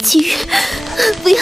姬玉，不要！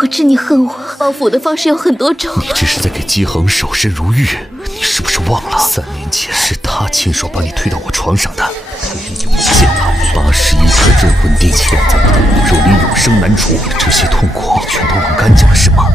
我知你恨我，报复我的方式有很多种。你这是在给姬恒守身如玉，你是不是忘了？三年前是他亲手把你推到我床上的，他，八十一颗镇魂钉嵌在你的骨肉里，永生难除。这些痛苦你全都忘干净了是吗？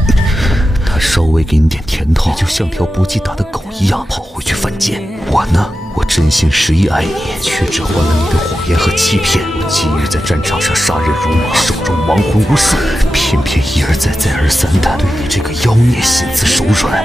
他稍微给你点甜头，你就像条不记打的狗一样跑回去犯贱。我呢？我真心实意爱你，却只换了你的言和欺骗。我今日在战场上杀人如麻，手中亡魂无数，偏偏一而再、再而三的对你这个妖孽心慈手软。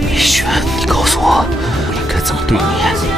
米雪，你告诉我，我应该怎么对你？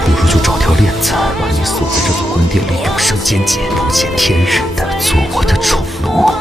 不如就找条链子，把你锁在这座魂殿里，永生监禁，不见天日的做我的宠奴。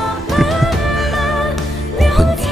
我问你，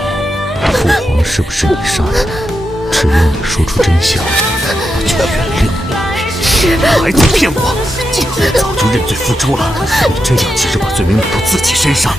父皇是不是你杀的？只要你说出真相，还在骗我！季恒早就认罪付诸了，你这样急着把罪名揽到自己身上，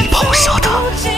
你怕我杀他，愿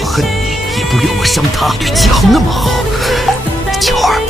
我恨你，也不愿我伤他。对季恒那么好，乔儿，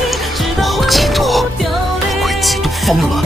我好嫉妒，我会嫉妒疯了。